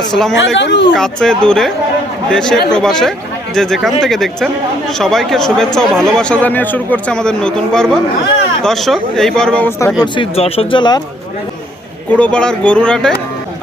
আসসালামু আলাইকুম। কাছে, দূরে, দেশে, প্রবাসে, যে যেখান থেকে দেখছেন, সবাইকে শুভেচ্ছা ও ভালোবাসা জানিয়ে শুরু করছে আমাদের নতুন পর্ব। দর্শক, এই পর্বে অবস্থান করছি যশোর জেলার কুড়োপাড়ার গরুরাটে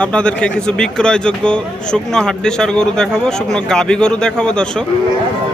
আপনাদেরকে কিছু বিক্রয়যোগ্য শুকনো হাড্ডিসার গরু দেখাবো, শুকনো গাভী গরু দেখাবো, দর্শক।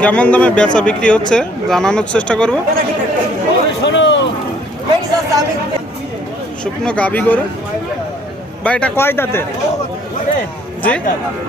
কেমন দামে বেচা বিক্রি হচ্ছে, জানানোর চেষ্টা করব। শুকনো গাভী গরু। বা এটা কয় দাঁতের? জি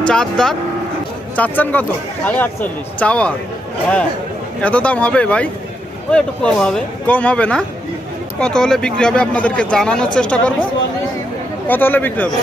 চার দাঁত। চাচ্ছেন কত? চাওয়া। হ্যাঁ। এত দাম হবে ভাই? একটু কম হবে। কম হবে না? কত হলে বিক্রি হবে আপনাদেরকে জানানোর চেষ্টা করব? কত হলে বিক্রি হবে?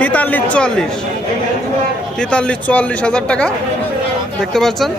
তেতাল্লিশ চুয়াল্লিশ। তেতাল্লিশ চুয়াল্লিশ হাজার টাকা। দেখতে পাচ্ছেন?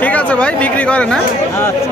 ঠিক আছে ভাই বিক্রি করেন হ্যাঁ? আচ্ছা।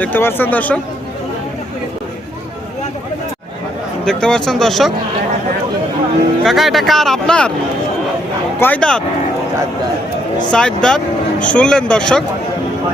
দেখতে পাচ্ছেন দর্শক? দেখতে পাচ্ছেন দর্শক? কাকা এটা কার? আপনার? কয় দাঁত? চার দাঁত। শুনলেন দর্শক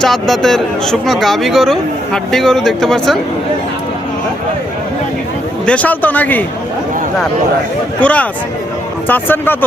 চার দাঁতের শুকনো গাবি গরু হাড্ডি গরু দেখতে পাচ্ছেন। দেশাল তো নাকি? কুরাস। চাচ্ছেন কত?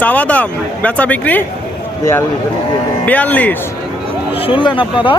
চাওয়া দাম বেচা বিক্রি? বিয়াল্লিশ। শুনলেন আপনারা?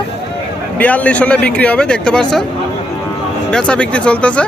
বিয়াল্লিশ হলে বিক্রি হবে দেখতে পাচ্ছেন। বেচা বিক্রি চলতেছে।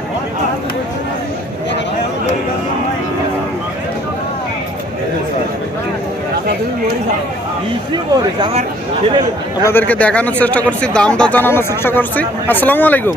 আপনাদেরকে দেখানোর চেষ্টা করছি দাম দর জানানোর চেষ্টা করছি। আসসালামু আলাইকুম।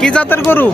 কি জাতের গরু?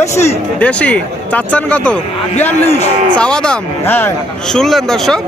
দেশি। দেশি। চাচ্ছেন কত? বিয়াল্লিশ। চাওয়া দাম? হ্যাঁ। শুনলেন দর্শক?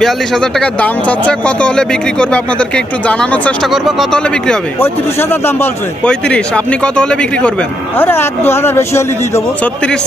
বিয়াল্লিশ হাজার টাকা দাম চাচ্ছে। কত হলে বিক্রি করবে আপনাদেরকে একটু জানানোর চেষ্টা করব। কত হলে বিক্রি হবে? পঁয়ত্রিশ হাজার দাম বলছে পঁয়ত্রিশ। আপনি কত হলে বিক্রি করবেন? আরে এক দু হাজার বেশি হলে দিয়ে দেবো। ছত্রিশ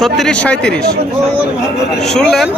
ছত্রিশ সাঁত্রিশ শুনলেন?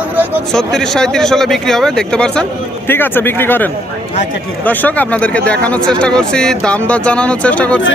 ছত্রিশ সাঁত্রিশ হলে বিক্রি হবে দেখতে পাচ্ছেন ঠিক আছে বিক্রি করেন। আচ্ছা দর্শক আপনাদেরকে দেখানোর চেষ্টা করছি দাম দর জানানোর চেষ্টা করছি।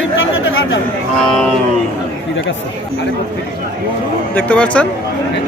দেখতে পাচ্ছেন?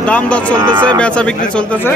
দাম দর চলতেছে, বেচা বিক্রি চলতেছে।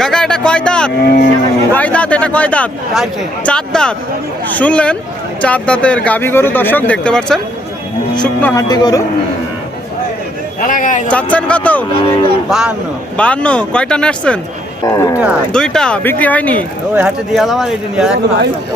কাকা, এটা কয় দাঁত? কয় দাঁত? এটা কয় দাঁত? চার দাঁত। শুনলেন, চার দাঁতের গাভী গরু দর্শক, দেখতে পাচ্ছেন? শুকনো হাড্ডি গরু। চাচ্ছেন কত? বাহান্ন। বাহান্ন। কয়টা নেসছেন দুইটা। দুইটা বিক্রি হয়নি? ওই হাতে দিয়ে আলাম আর এটা নিয়ে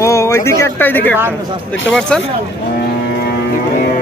ও ওইদিকে একটা এইদিকে একটা। দেখতে পাচ্ছেন?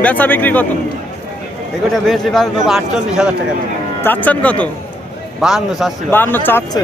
বেচা বিক্রি কত? এগুলো বেশি পারে নেব আটচল্লিশ হাজার টাকা চাচ্ছেন কত? বাহান্ন চাচ্ছি বান্ন চাচ্ছে।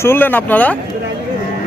শুনলেন আপনারা?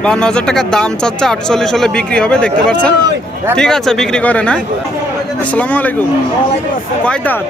বান্ন হাজার টাকা দাম চাচ্ছে আটচল্লিশ হলে বিক্রি হবে দেখতে পাচ্ছেন? ঠিক আছে বিক্রি করেন হ্যাঁ। আসসালামু আলাইকুম। কয় দাঁত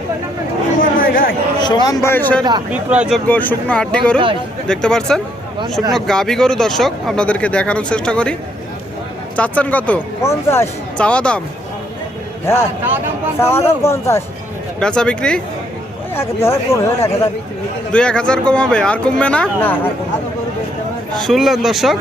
সোহান ভাইসের বিক্রয়যোগ্য শুকনো হাড্ডি গরু দেখতে পাচ্ছেন? শুকনো গাভী গরু দর্শক আপনাদেরকে দেখানোর চেষ্টা করি। চাচ্ছেন কত? পঞ্চাশ। চাওয়া দাম? হ্যাঁ চাওয়া দাম পঞ্চাশ। বেচা বিক্রি? দুই এক হাজার কম হবে আর কমবে না? না। শুনলেন দর্শক?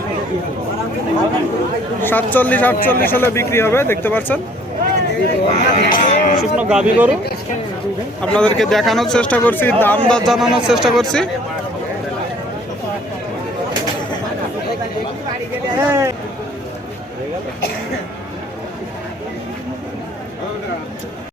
সাতচল্লিশ আটচল্লিশ হলে বিক্রি হবে দেখতে পাচ্ছেন? শুকনো গরু। আপনাদেরকে দেখানোর চেষ্টা করছি দাম দর জানানোর চেষ্টা করছি।